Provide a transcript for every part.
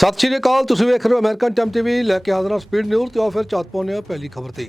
ਸਤਿ ਸ਼੍ਰੀ ਅਕਾਲ, ਤੁਸੀਂ ਵੇਖ ਰਹੇ ਹੋ ਅਮਰੀਕਨ ਟਾਈਮ ਟੀਵੀ। ਲੈ ਕੇ ਹਾਜ਼ਰ ਹਾਂ ਸਪੀਡ ਨਿਊਜ਼ ਤੇ ਆਓ ਫਿਰ ਚਾਤ ਪਾਉਂਦੇ ਹਾਂ ਪਹਿਲੀ ਖਬਰ ਤੇ।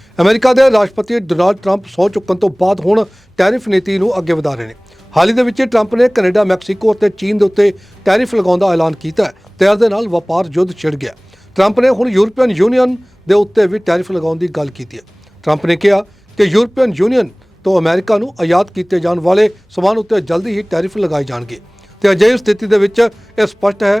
ਅਮਰੀਕਾ ਦੇ ਰਾਸ਼ਟਰਪਤੀ ਡੋਨਾਲਡ ਟਰੰਪ ਸਹੁੰ ਚੁੱਕਣ ਤੋਂ ਬਾਅਦ ਹੁਣ ਟੈਰਿਫ ਨੀਤੀ ਨੂੰ ਅੱਗੇ ਵਧਾ ਰਹੇ ਨੇ। ਹਾਲ ਹੀ ਦੇ ਵਿੱਚ ਟਰੰਪ ਨੇ ਕੈਨੇਡਾ, ਮੈਕਸੀਕੋ ਅਤੇ ਚੀਨ ਦੇ ਉੱਤੇ ਟੈਰਿਫ ਲਗਾਉਣ ਦਾ ਐਲਾਨ ਕੀਤਾ ਹੈ ਤੇ ਇਸ ਦੇ ਨਾਲ ਵਪਾਰ ਯੁੱਧ ਛਿੜ ਗਿਆ। ਟਰੰਪ ਨੇ ਹੁਣ ਯੂਰਪੀਅਨ ਯੂਨੀਅਨ ਦੇ ਉੱਤੇ ਵੀ ਟੈਰਿਫ ਲਗਾਉਣ ਦੀ ਗੱਲ ਕੀਤੀ ਹੈ। ਟਰੰਪ ਨੇ ਕਿਹਾ ਕਿ ਯੂਰਪੀਅਨ ਯੂਨੀਅਨ ਤੋਂ ਅਮਰੀਕਾ ਨੂੰ ਆਯਾਤ ਕੀਤੇ ਜਾਣ ਵਾਲੇ ਸਮਾਨ ਉੱਤੇ ਜਲਦੀ ਹੀ ਟੈਰਿਫ ਲਗਾਏ ਜਾਣਗੇ। ਤੇ ਅਜਿਹੀ ਸਥਿਤੀ ਦੇ ਵਿੱਚ ਇਹ ਸਪਸ਼ਟ ਹੈ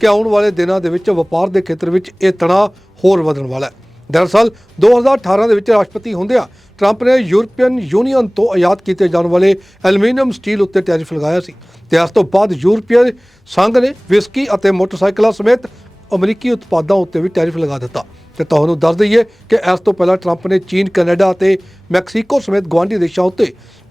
ਕਿ ਆਉਣ ਵਾਲੇ ਦਿਨਾਂ ਦੇ ਵਿੱਚ ਵਪਾਰ ਦੇ ਖੇਤਰ ਵਿੱਚ ਇਹ ਤਣਾਅ ਹੋਰ ਵਧਣ ਵਾਲਾ ਹੈ। ਦਰਅਸਲ 2018 ਦੇ ਵਿੱਚ ਰਾਸ਼ਟਰਪਤੀ ਹੁੰਦਿਆਂ ਟਰੰਪ ਨੇ ਯੂਰਪੀਅਨ ਯੂਨੀਅਨ ਤੋਂ ਆਯਾਤ ਕੀਤੇ ਜਾਣ ਵਾਲੇ ਐਲੂਮੀਨੀਅਮ ਸਟੀਲ ਉੱਤੇ ਟੈਰਿਫ ਲਗਾਇਆ ਸੀ ਤੇ ਇਸ ਤੋਂ ਬਾਅਦ ਯੂਰਪੀਅਨ ਸੰਘ ਨੇ ਵਿਸਕੀ ਅਤੇ ਮੋਟਰਸਾਈਕਲਾਂ ਸਮੇਤ ਅਮਰੀਕੀ ਉਤਪਾਦਾਂ ਉੱਤੇ ਵੀ ਟੈਰਿਫ ਲਗਾ ਦਿੱਤਾ। ਤੇ ਤੁਹਾਨੂੰ ਦੱਸ ਦਈਏ ਕਿ ਇਸ ਤੋਂ ਪਹਿਲਾਂ ਟਰੰਪ ਨੇ ਚੀਨ, ਕੈਨੇਡਾ ਅਤੇ ਮੈਕਸੀਕੋ ਸਮੇਤ ਗੁਆਂਢੀ ਦੇਸ਼ਾਂ ਉੱਤੇ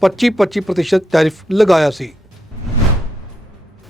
25-25% ਟੈਰਿਫ ਲਗਾਇਆ ਸੀ।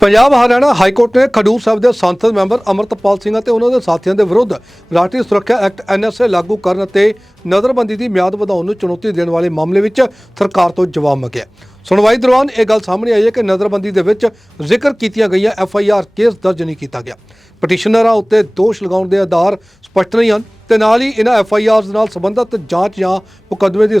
ਪੰਜਾਬ, ਹਰਿਆਣਾ ਹਾਈ ਕੋਰਟ ਨੇ ਖਡੂਰ ਸਾਹਿਬ ਦੇ ਸੰਸਦ ਮੈਂਬਰ ਅਮਰਤਪਾਲ ਸਿੰਘ ਅਤੇ ਉਹਨਾਂ ਦੇ ਸਾਥੀਆਂ ਦੇ ਵਿਰੁੱਧ ਰਾਸ਼ਟਰੀ ਸੁਰੱਖਿਆ ਐਕਟ ਐਨਐਸਏ ਲਾਗੂ ਕਰਨ ਅਤੇ ਨਜ਼ਰਬੰਦੀ ਦੀ ਮਿਆਦ ਵਧਾਉਣ ਨੂੰ ਚੁਣੌਤੀ ਦੇਣ ਵਾਲੇ ਮਾਮਲੇ ਵਿੱਚ ਸਰਕਾਰ ਤੋਂ ਜਵਾਬ ਮੰਗਿਆ। ਸੁਣਵਾਈ ਦੌਰਾਨ ਇਹ ਗੱਲ ਸਾਹਮਣੇ ਆਈ ਹੈ ਕਿ ਨਜ਼ਰਬੰਦੀ ਦੇ ਵਿੱਚ ਜ਼ਿਕਰ ਕੀਤੀਆਂ ਗਈਆਂ ਐਫਆਈਆਰ ਕੇਸ ਦਰਜ ਨਹੀਂ ਕੀਤਾ ਗਿਆ। ਪਟੀਸ਼ਨਰਾਂ ਉੱਤੇ ਦੋਸ਼ ਲਗਾਉਣ ਦੇ ਆਧਾਰ ਸਪਸ਼ਟ ਨਹੀਂ ਹਨ ਤੇ ਨਾਲ ਹੀ ਇਹਨਾਂ ਐਫਆਈਆਰਸ ਨਾਲ ਸੰਬੰਧਿਤ ਜਾਂਚ ਜਾਂ ਮੁਕੱਦਮੇ ਦੀ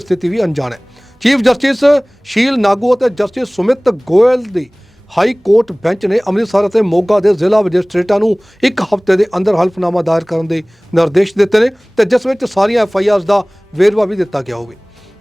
ਸਥਿਤੀ ਵੀ ਅਣਜਾਣ ਹੈ। ਚੀਫ ਜਸਟਿਸ ਸ਼ੀਲ ਨਾਗੂ ਅਤੇ ਜਸਟਿਸ ਸੁਮਿਤ ਗੋਇਲ ਦੀ ਹਾਈ ਕੋਰਟ ਬੈਂਚ ਨੇ ਅੰਮ੍ਰਿਤਸਰ ਅਤੇ ਮੋਗਾ ਦੇ ਜ਼ਿਲ੍ਹਾ ਮੈਜਿਸਟ੍ਰੇਟਾਂ ਨੂੰ ਇੱਕ ਹਫ਼ਤੇ ਦੇ ਅੰਦਰ ਹਲਫਨਾਮਾ ਦਾਇਰ ਕਰਨ ਦੇ ਨਿਰਦੇਸ਼ ਦਿੱਤੇ ਨੇ ਤੇ ਜਿਸ ਵਿੱਚ ਸਾਰੀਆਂ ਐਫਆਈਆਰਸ ਦਾ ਵੇਰਵਾ ਵੀ ਦਿੱਤਾ ਗਿਆ ਹੋਵੇ।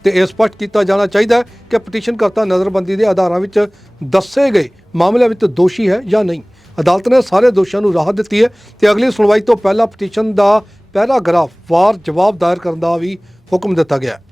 ਤੇ ਇਹ ਸਪਸ਼ਟ ਕੀਤਾ ਜਾਣਾ ਚਾਹੀਦਾ ਹੈ ਕਿ ਪਟੀਸ਼ਨਕਰਤਾ ਨਜ਼ਰਬੰਦੀ ਦੇ ਆਧਾਰਾਂ ਵਿੱਚ ਦੱਸੇ ਗਏ ਮਾਮਲਿਆਂ ਵਿੱਚ ਦੋਸ਼ੀ ਹੈ ਜਾਂ ਨਹੀਂ। ਅਦਾਲਤ ਨੇ ਸਾਰੇ ਦੋਸ਼ੀਆਂ ਨੂੰ ਰਾਹਤ ਦਿੱਤੀ ਹੈ ਤੇ ਅਗਲੀ ਸੁਣਵਾਈ ਤੋਂ ਪਹਿਲਾਂ ਪਟੀਸ਼ਨ ਦਾ ਪੈਰਾਗ੍ਰਾਫ ਵਾਰ ਜਵਾਬ ਦਾਇਰ ਕਰਨ ਦਾ ਵੀ ਹੁਕਮ ਦਿੱਤਾ ਗਿਆ ਹੈ।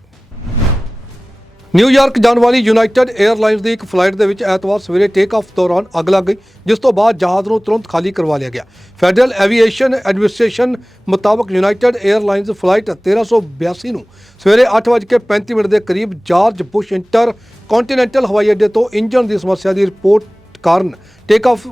ਨਿਊਯਾਰਕ ਜਾਣ ਵਾਲੀ ਯੂਨਾਈਟਿਡ 에ਅਰਲਾਈਨਸ ਦੀ ਇੱਕ ਫਲਾਈਟ ਦੇ ਵਿੱਚ ਐਤਵਾਰ ਸਵੇਰੇ ਟੇਕ ਆਫ ਦੌਰਾਨ ਅੱਗ ਲੱਗ ਗਈ, ਜਿਸ ਤੋਂ ਬਾਅਦ ਜਹਾਜ਼ ਨੂੰ ਤੁਰੰਤ ਖਾਲੀ ਕਰਵਾ ਲਿਆ ਗਿਆ। ਫੈਡਰਲ ਐਵੀਏਸ਼ਨ ਐਡਮਿਨਿਸਟ੍ਰੇਸ਼ਨ ਮੁਤਾਬਕ ਯੂਨਾਈਟਿਡ 에ਅਰਲਾਈਨਸ ਫਲਾਈਟ 1382 ਨੂੰ ਸਵੇਰੇ 8:35 ਮਿੰਟ ਦੇ ਕਰੀਬ ਜਾਰਜ ਬੁਸ਼ ਇੰਟਰ ਕੰਟੀਨੈਂਟਲ ਹਵਾਈ ਅੱਡੇ ਤੋਂ ਇੰਜਨ ਦੀ ਸਮੱਸਿਆ ਦੀ ਰਿਪੋਰਟ ਕਾਰਨ ਟੇਕ ਆਫ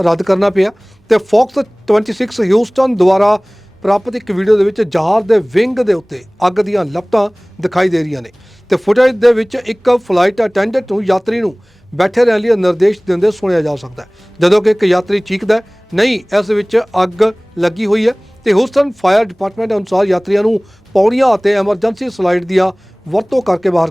ਰੱਦ ਕਰਨਾ ਪਿਆ ਤੇ ਫੌਕਸ 26 ਹਿਊਸਟਨ ਦੁਆਰਾ ਪ੍ਰਾਪਤ ਇੱਕ ਵੀਡੀਓ ਦੇ ਵਿੱਚ ਜਹਾਜ਼ ਦੇ ਵਿੰਗ ਦੇ ਉੱਤੇ ਅੱਗ ਦੀਆਂ ਲਪਟਾਂ ਦਿਖਾਈ ਦੇ ਰਹੀਆਂ ਨੇ। ਤੇ ਫੁਟੇਜ ਦੇ ਵਿੱਚ ਇੱਕ ਫਲਾਈਟ ਅਟੈਂਡੈਂਟ ਨੂੰ, ਯਾਤਰੀ ਨੂੰ ਬੈਠੇ ਰਹਿਣ ਲਈ ਨਿਰਦੇਸ਼ ਦਿੰਦੇ ਸੁਣਿਆ ਜਾ ਸਕਦਾ ਹੈ। ਜਦੋਂ ਕਿ ਇੱਕ ਯਾਤਰੀ ਚੀਕਦਾ ਨਹੀਂ, ਇਸ ਵਿੱਚ ਅੱਗ ਲੱਗੀ ਹੋਈ ਹੈ। ਤੇ ਹੂਸਟਨ ਫਾਇਰ ਡਿਪਾਰਟਮੈਂਟ ਅਨੁਸਾਰ ਯਾਤਰੀਆਂ ਨੂੰ ਪੌੜੀਆਂ ਅਤੇ ਐਮਰਜੈਂਸੀ ਸਲਾਈਡ ਦੀਆਂ ਵਰਤੋਂ ਕਰਕੇ ਬਾਹਰ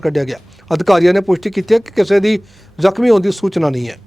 ਕੱਢਿਆ ਗਿਆ। ਅਧਿਕਾਰੀਆਂ ਨੇ ਪੁਸ਼ਟੀ ਕੀਤੀ ਹੈ ਕਿ ਕਿਸੇ ਦੀ ਜ਼ਖਮੀ ਹੋਣ ਦੀ ਸੂਚਨਾ ਨਹੀਂ ਹੈ।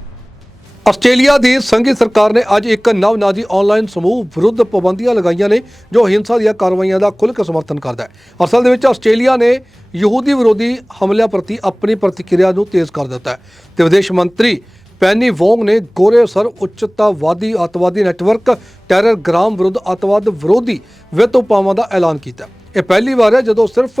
ਆਸਟ੍ਰੇਲੀਆ ਦੀ ਸੰਘੀ ਸਰਕਾਰ ਨੇ ਅੱਜ ਇੱਕ ਨਵ ਨਾਜ਼ੀ ਆਨਲਾਈਨ ਸਮੂਹ ਵਿਰੁੱਧ ਪਾਬੰਦੀਆਂ ਲਗਾਈਆਂ ਨੇ, ਜੋ ਹਿੰਸਾ ਦੀਆਂ ਕਾਰਵਾਈਆਂ ਦਾ ਖੁੱਲ੍ਹ ਕੇ ਸਮਰਥਨ ਕਰਦਾ ਹੈ। ਅਸਲ ਦੇ ਵਿੱਚ ਆਸਟ੍ਰੇਲੀਆ ਨੇ ਯਹੂਦੀ ਵਿਰੋਧੀ ਹਮਲਿਆਂ ਪ੍ਰਤੀ ਆਪਣੀ ਪ੍ਰਤੀਕਿਰਿਆ ਨੂੰ ਤੇਜ਼ ਕਰ ਦਿੱਤਾ ਹੈ। ਤੇ ਵਿਦੇਸ਼ ਮੰਤਰੀ ਪੈਨੀ ਵੋਂਗ ਨੇ ਗੋਰੇ ਸਰ ਉੱਚਤਾਵਾਦੀ ਅੱਤਵਾਦੀ ਨੈਟਵਰਕ ਟੈਰਰਗ੍ਰਾਮ ਵਿਰੁੱਧ ਅੱਤਵਾਦ ਵਿਰੋਧੀ ਵਿੱਤ ਉਪਾਵਾਂ ਦਾ ਐਲਾਨ ਕੀਤਾ ਇਹ ਪਹਿਲੀ ਵਾਰ ਹੈ ਜਦੋਂ ਸਿਰਫ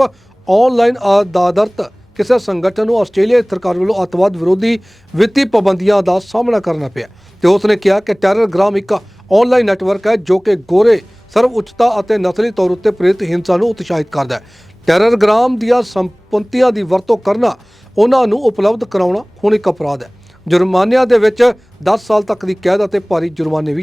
ਆਨਲਾਈਨ ਆਧਾਰਿਤ ਕਿਸੇ ਸੰਗਠਨ ਨੂੰ ਆਸਟ੍ਰੇਲੀਆ ਸਰਕਾਰ ਵੱਲੋਂ ਅਤਵਾਦ ਵਿਰੋਧੀ ਵਿੱਤੀ ਪਾਬੰਦੀਆਂ ਦਾ ਸਾਹਮਣਾ ਕਰਨਾ ਪਿਆ ਤੇ ਉਸ ਨੇ ਕਿਹਾ ਕਿ ਟੈਰਰਗ੍ਰਾਮ ਇੱਕ ਆਨਲਾਈਨ ਨੈਟਵਰਕ ਹੈ ਜੋ ਕਿ ਗੋਰੇ ਸਰਵ ਉੱਚਤਾ ਅਤੇ ਨਸਲੀ ਤੌਰ ਉੱਤੇ ਪ੍ਰੇਰਿਤ ਹਿੰਸਾ ਨੂੰ ਉਤਸ਼ਾਹਿਤ ਕਰਦਾ ਹੈ। ਟੈਰਰਗ੍ਰਾਮ ਦੀਆਂ ਸੰਪਤੀਆਂ ਦੀ ਵਰਤੋਂ ਕਰਨਾ ਉਹਨਾਂ ਨੂੰ ਉਪਲਬਧ ਕਰਾਉਣਾ ਹੁਣ ਇੱਕ ਅਪਰਾਧ ਹੈ। ਜੁਰਮਾਨਿਆਂ ਦੇ ਵਿੱਚ 10 ਸਾਲ ਤੱਕ ਦੀ ਕੈਦ ਅਤੇ ਭਾਰੀ ਜੁਰਮਾਨੇ ਵੀ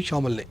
ਸ਼ਾਮਲ ਨੇ।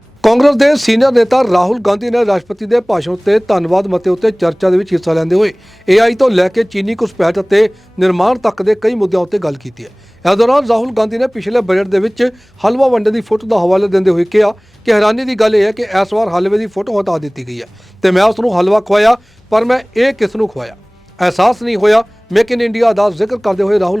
ਕਾਂਗਰਸ ਦੇ ਸੀਨੀਅਰ ਨੇਤਾ ਰਾਹੁਲ ਗਾਂਧੀ ਨੇ ਰਾਸ਼ਟਰਪਤੀ ਦੇ ਭਾਸ਼ਣ ਉੱਤੇ ਧੰਨਵਾਦ ਮਤੇ ਉੱਤੇ ਚਰਚਾ ਦੇ ਵਿੱਚ ਹਿੱਸਾ ਲੈਂਦੇ ਹੋਏ AI ਤੋਂ ਲੈ ਕੇ ਚੀਨੀ ਘੁਸਪੈਠ ਅਤੇ ਨਿਰਮਾਣ ਤੱਕ ਦੇ ਕਈ ਮੁੱਦਿਆਂ ਉੱਤੇ ਗੱਲ ਕੀਤੀ ਹੈ। ਇਸ ਦੌਰਾਨ ਰਾਹੁਲ ਗਾਂਧੀ ਨੇ ਪਿਛਲੇ ਬਜਟ ਦੇ ਵਿੱਚ ਹਲਵਾ ਵੰਡਣ ਦੀ ਫੋਟੋ ਦਾ ਹਵਾਲਾ ਦਿੰਦੇ ਹੋਏ ਕਿਹਾ ਕਿ ਹੈਰਾਨੀ ਦੀ ਗੱਲ ਇਹ ਹੈ ਕਿ ਇਸ ਵਾਰ ਹਲਵੇ ਦੀ ਫੋਟੋ ਹਟਾ ਦਿੱਤੀ ਗਈ ਹੈ ਤੇ ਮੈਂ ਉਸ ਨੂੰ ਹਲਵਾ ਖਵਾਇਆ, ਪਰ ਮੈਂ ਇਹ ਕਿਸ ਨੂੰ ਖਵਾਇਆ? ਅਹਿਸਾਸ ਨਹੀਂ ਹੋਇਆ। ਮੇਕ ਇਨ ਇੰਡੀਆ ਦਾ ਜ਼ਿਕਰ ਕਰਦੇ ਹੋਏ ਰਾਹੁਲ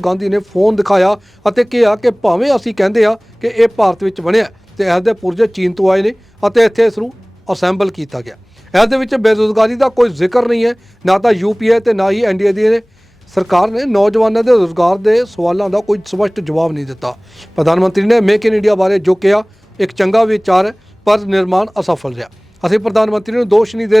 ਗਾਂਧੀ ਨੇ ਫੋਨ ਦਿਖਾਇਆ ਅਤੇ ਕਿਹਾ ਕਿ ਭਾਵੇਂ ਅਸੀਂ ਕਹਿੰਦੇ ਆ ਕਿ ਇਹ ਭਾਰਤ ਵਿੱਚ ਬਣਿਆ ਤੇ ਇਸ ਦੇ ਪੁਰਜੇ ਚੀਨ ਤੋਂ ਆਏ ਨੇ ਅਤੇ ਇੱਥੇ ਇਸ ਨੂੰ ਅਸੈਂਬਲ ਕੀਤਾ ਗਿਆ। ਇਸ ਦੇ ਵਿੱਚ ਬੇਰੁਜ਼ਗਾਰੀ ਦਾ ਕੋਈ ਜ਼ਿਕਰ ਨਹੀਂ ਹੈ। ਨਾ ਤਾਂ ਯੂਪੀਏ ਤੇ ਨਾ ਹੀ ਐਨਡੀਏ ਦੀ ਸਰਕਾਰ ਨੇ ਨੌਜਵਾਨਾਂ ਦੇ ਰੋਜ਼ਗਾਰ ਦੇ ਸਵਾਲਾਂ ਦਾ ਕੋਈ ਸਪਸ਼ਟ ਜਵਾਬ ਨਹੀਂ ਦਿੱਤਾ। ਪ੍ਰਧਾਨ ਮੰਤਰੀ ਨੇ ਮੇਕ ਇਨ ਇੰਡੀਆ ਬਾਰੇ ਜੋ ਕਿਹਾ, ਇੱਕ ਚੰਗਾ ਵਿਚਾਰ ਪਰ ਨਿਰਮਾਣ ਅਸਫਲ ਰਿਹਾ। ਅਸੀਂ ਪ੍ਰਧਾਨ ਮੰਤਰੀ ਨੂੰ ਦੋਸ਼ ਨਹੀਂ ਦੇ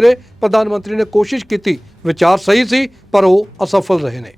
ਰਹੇ। ਪ੍ਰਧਾਨ ਮੰਤਰੀ ਨੇ ਕੋਸ਼ਿਸ਼ ਕੀਤੀ। ਵਿਚਾਰ ਸਹੀ ਸੀ, ਪਰ ਉਹ ਅਸਫਲ ਰਹੇ ਨੇ।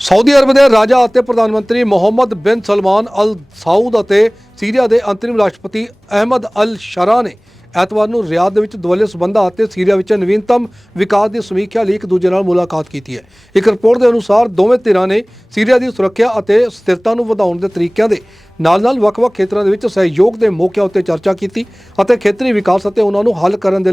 ਸਾਊਦੀ ਅਰਬ ਦੇ ਰਾਜਾ ਅਤੇ ਪ੍ਰਧਾਨ ਮੰਤਰੀ Mohammed bin Salman Al Saud ਅਤੇ ਸੀਰੀਆ ਦੇ ਅੰਤਰਿਮ ਰਾਸ਼ਟਰਪਤੀ ਅਹਿਮਦ ਅਲ ਸ਼ਰਾ ਨੇ ਐਤਵਾਰ ਨੂੰ ਰਿਆਦ ਦੇ ਵਿੱਚ ਦੁਵੱਲੇ ਸਬੰਧਾਂ ਅਤੇ ਸੀਰੀਆ ਵਿੱਚ ਨਵੀਨਤਮ ਵਿਕਾਸ ਦੀ ਸਮੀਖਿਆ ਲਈ ਇੱਕ ਦੂਜੇ ਨਾਲ ਮੁਲਾਕਾਤ ਕੀਤੀ ਹੈ। ਇੱਕ ਰਿਪੋਰਟ ਦੇ ਅਨੁਸਾਰ ਦੋਵੇਂ ਧਿਰਾਂ ਨੇ ਸੀਰੀਆ ਦੀ ਸੁਰੱਖਿਆ ਅਤੇ ਸਥਿਰਤਾ ਨੂੰ ਵਧਾਉਣ ਦੇ ਤਰੀਕਿਆਂ ਦੇ ਨਾਲ-ਨਾਲ ਵੱਖ-ਵੱਖ ਖੇਤਰਾਂ ਦੇ ਵਿੱਚ ਸਹਿਯੋਗ ਦੇ ਮੌਕਿਆਂ ਉੱਤੇ ਚਰਚਾ ਕੀਤੀ ਅਤੇ ਖੇਤਰੀ ਵਿਕਾਸ ਅਤੇ ਉਹਨਾਂ ਨੂੰ ਹੱਲ ਕਰਨ ਦੇ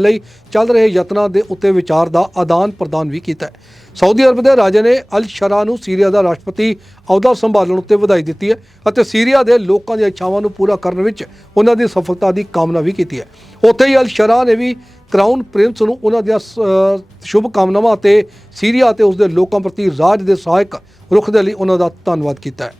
ਲਈ ਚੱਲ ਰਹੇ ਯਤਨਾਂ ਦੇ ਉੱਤੇ ਵਿਚਾਰ ਦਾ ਆਦਾਨ-ਪ੍ਰਦਾਨ ਵੀ ਕੀਤਾ ਹੈ। ਸਾਊਦੀ ਅਰਬ ਦੇ ਰਾਜੇ ਨੇ ਅਲ ਸ਼ਰਾ ਨੂੰ ਸੀਰੀਆ ਦਾ ਰਾਸ਼ਟਰਪਤੀ ਅਹੁਦਾ ਸੰਭਾਲਣ ਉੱਤੇ ਵਧਾਈ ਦਿੱਤੀ ਹੈ ਅਤੇ ਸੀਰੀਆ ਦੇ ਲੋਕਾਂ ਦੀਆਂ ਇੱਛਾਵਾਂ ਨੂੰ ਪੂਰਾ ਕਰਨ ਵਿੱਚ ਉਹਨਾਂ ਦੀ ਸਫਲਤਾ ਦੀ ਕਾਮਨਾ ਵੀ ਕੀਤੀ ਹੈ। ਉੱਥੇ ਹੀ ਅਲ ਸ਼ਰਾ ਨੇ ਵੀ ਕਰਾਊਨ ਪ੍ਰਿੰਸ ਨੂੰ ਉਹਨਾਂ ਦੀਆਂ ਸ- ਸ਼ੁਭ ਕਾਮਨਾਵਾਂ ਅਤੇ ਸੀਰੀਆ ਅਤੇ ਉਸ ਦੇ ਲੋਕਾਂ ਪ੍ਰਤੀ ਰਾਜ ਦੇ ਸਹਾਇਕ ਰੁਖ ਦੇ ਲਈ ਉਹਨਾਂ ਦਾ ਧੰਨਵਾਦ ਕੀਤਾ ਹੈ।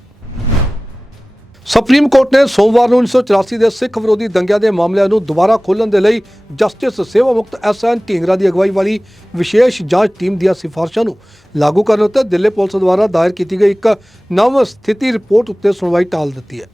ਸੁਪਰੀਮ ਕੋਰਟ ਨੇ ਸੋਮਵਾਰ ਨੂੰ 1984 ਦੇ ਸਿੱਖ ਵਿਰੋਧੀ ਦੰਗਿਆਂ ਦੇ ਮਾਮਲਿਆਂ ਨੂੰ ਦੁਬਾਰਾ ਖੋਲ੍ਹਣ ਦੇ ਲਈ ਜਸਟਿਸ ਸੇਵਾ ਮੁਕਤ ਐਸਐਨ ਢੀਂਗਰਾ ਦੀ ਅਗਵਾਈ ਵਾਲੀ ਵਿਸ਼ੇਸ਼ ਜਾਂਚ ਟੀਮ ਦੀਆਂ ਸਿਫਾਰਸ਼ਾਂ ਨੂੰ ਲਾਗੂ ਕਰਨ ਉੱਤੇ ਦਿੱਲੀ ਪੁਲਿਸ ਦੁਆਰਾ ਦਾਇਰ ਕੀਤੀ ਗਈ ਇੱਕ ਨਵ ਸਥਿਤੀ ਰਿਪੋਰਟ ਉੱਤੇ ਸੁਣਵਾਈ ਟਾਲ ਦਿੱਤੀ ਹੈ।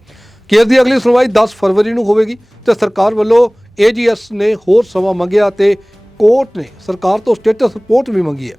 ਕੇਸ ਦੀ ਅਗਲੀ ਸੁਣਵਾਈ 10 ਫਰਵਰੀ ਨੂੰ ਹੋਵੇਗੀ ਤੇ ਸਰਕਾਰ ਵੱਲੋਂ ਏਜੀਐਸ ਨੇ ਹੋਰ ਸਮਾਂ ਮੰਗਿਆ ਤੇ ਕੋਰਟ ਨੇ ਸਰਕਾਰ ਤੋਂ ਸਟੇਟਸ ਰਿਪੋਰਟ ਵੀ ਮੰਗੀ ਹੈ।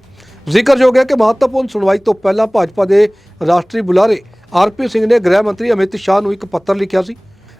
ਜ਼ਿਕਰਯੋਗ ਹੈ ਕਿ ਮਹੱਤਵਪੂਰਨ ਸੁਣਵਾਈ ਤੋਂ ਪਹਿਲਾਂ ਭਾਜਪਾ ਦੇ ਰਾਸ਼ਟਰੀ ਬੁਲਾਰੇ ਆਰਪੀ ਸਿੰਘ ਨੇ ਗ੍ਰਹਿ ਮੰਤਰੀ ਅਮਿਤ ਸ਼ਾਹ ਨੂੰ ਇੱਕ ਪੱਤਰ ਲਿਖਿਆ ਸੀ,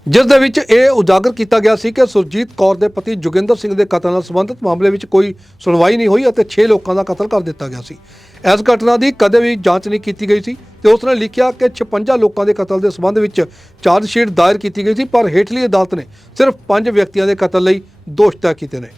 ਜਿਸ ਦੇ ਵਿੱਚ ਇਹ ਉਜਾਗਰ ਕੀਤਾ ਗਿਆ ਸੀ ਕਿ ਸੁਰਜੀਤ ਕੌਰ ਦੇ ਪਤੀ ਜੋਗਿੰਦਰ ਸਿੰਘ ਦੇ ਕਤਲ ਨਾਲ ਸੰਬੰਧਿਤ ਮਾਮਲੇ ਵਿੱਚ ਕੋਈ ਸੁਣਵਾਈ ਨਹੀਂ ਹੋਈ ਅਤੇ 6 ਲੋਕਾਂ ਦਾ ਕਤਲ ਕਰ ਦਿੱਤਾ ਗਿਆ ਸੀ। ਇਸ ਘਟਨਾ ਦੀ ਕਦੇ ਵੀ ਜਾਂਚ ਨਹੀਂ ਕੀਤੀ ਗਈ ਸੀ ਤੇ ਉਸ ਨੇ ਲਿਖਿਆ ਕਿ 56 ਲੋਕਾਂ ਦੇ ਕਤਲ ਦੇ ਸੰਬੰਧ ਵਿੱਚ ਚਾਰਜ ਸ਼ੀਟ ਦਾਇਰ ਕੀਤੀ ਗਈ ਸੀ, ਪਰ ਹੇਠਲੀ ਅਦਾਲਤ ਨੇ ਸਿਰਫ 5 ਵਿਅਕਤੀਆਂ ਦੇ ਕਤਲ ਲਈ ਦੋਸ਼ ਤੈਅ ਕੀਤੇ ਨੇ।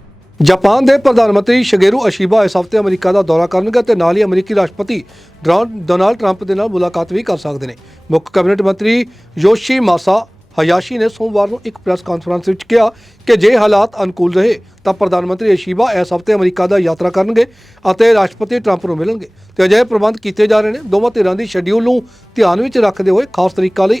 ਜਾਪਾਨ ਦੇ ਪ੍ਰਧਾਨ ਮੰਤਰੀ ਸ਼ਿਗੇਰੂ ਅਸ਼ੀਬਾ ਇਸ ਹਫ਼ਤੇ ਅਮਰੀਕਾ ਦਾ ਦੌਰਾ ਕਰਨਗੇ ਤੇ ਨਾਲ ਹੀ ਅਮਰੀਕੀ ਰਾਸ਼ਟਰਪਤੀ ਡਰਾ- ਡੋਨਾਲਡ ਟਰੰਪ ਦੇ ਨਾਲ ਮੁਲਾਕਾਤ ਵੀ ਕਰ ਸਕਦੇ ਨੇ। ਮੁੱਖ ਕੈਬਨਿਟ ਮੰਤਰੀ ਯੋਸ਼ੀ ਮਾਸਾ ਹਯਾਸ਼ੀ ਨੇ ਸੋਮਵਾਰ ਨੂੰ ਇੱਕ ਪ੍ਰੈਸ ਕਾਨਫਰੰਸ ਵਿੱਚ ਕਿਹਾ ਕਿ ਜੇ ਹਾਲਾਤ ਅਨੁਕੂਲ ਰਹੇ ਤਾਂ ਪ੍ਰਧਾਨ ਮੰਤਰੀ ਅਸ਼ੀਬਾ ਇਸ ਹਫ਼ਤੇ ਅਮਰੀਕਾ ਦਾ ਯਾਤਰਾ ਕਰਨਗੇ ਅਤੇ ਰਾਸ਼ਟਰਪਤੀ ਟਰੰਪ ਨੂੰ ਮਿਲਣਗੇ। ਤੇ ਅਜਿਹੇ ਪ੍ਰਬੰਧ ਕੀਤੇ ਜਾ ਰਹੇ ਨੇ। ਦੋਵਾਂ ਧਿਰਾਂ ਦੀ ਸ਼ੈਡਿਊਲ ਨੂੰ ਧਿਆਨ ਵਿੱਚ ਰੱਖਦੇ ਹੋਏ ਖਾਸ ਤਰੀਕਾ ਲਈ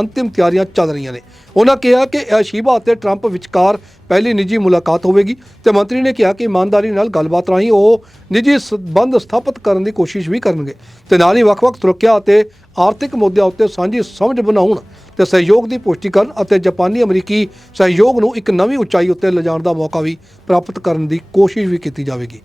ਅੰਤਿਮ ਤਿਆਰੀਆਂ ਚੱਲ ਰਹੀਆਂ ਨੇ। ਉਹਨਾਂ ਕਿਹਾ ਕਿ ਅਸ਼ੀਬਾ ਅਤੇ ਟਰੰਪ ਵਿਚਕਾਰ ਪਹਿਲੀ ਨਿੱਜੀ ਮੁਲਾਕਾਤ ਹੋਵੇਗੀ ਤੇ ਮੰਤਰੀ ਨੇ ਕਿਹਾ ਕਿ ਇਮਾਨਦਾਰੀ ਨਾਲ ਗੱਲਬਾਤ ਰਾਹੀਂ ਉਹ ਨਿੱਜੀ ਸਬੰਧ ਸਥਾਪਿਤ ਕਰਨ ਦੀ ਕੋਸ਼ਿਸ਼ ਵੀ ਕਰਨਗੇ। ਤੇ ਨਾਲ ਹੀ ਵੱਖ-ਵੱਖ ਸੁਰੱਖਿਆ ਅਤੇ ਆਰਥਿਕ ਮੁੱਦਿਆਂ ਉੱਤੇ ਸਾਂਝੀ ਸਮਝ ਬਣਾਉਣ ਤੇ ਸਹਿਯੋਗ ਦੀ ਪੁਸ਼ਟੀ ਕਰਨ ਅਤੇ ਜਾਪਾਨੀ ਅਮਰੀਕੀ ਸਹਿਯੋਗ ਨੂੰ ਇੱਕ ਨਵੀਂ ਉਚਾਈ ਉੱਤੇ ਲਿਜਾਣ ਦਾ ਮੌਕਾ ਵੀ ਪ੍ਰਾਪਤ ਪ੍ਰਾਪਤ ਕਰਨ ਦੀ ਕੋਸ਼ਿਸ਼ ਵੀ ਕੀਤੀ ਜਾਵੇਗੀ।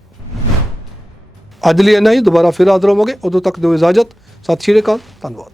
ਅੱਜ ਲਈ ਇੰਨਾ ਹੀ। ਦੁਬਾਰਾ ਫਿਰ ਹਾਜ਼ਰ ਹੋਵਾਂਗੇ। ਉਦੋਂ ਤੱਕ ਦਿਓ ਇਜਾਜ਼ਤ। ਸਤਿ ਸ਼੍ਰੀ ਅਕਾਲ। ਧੰਨਵਾਦ।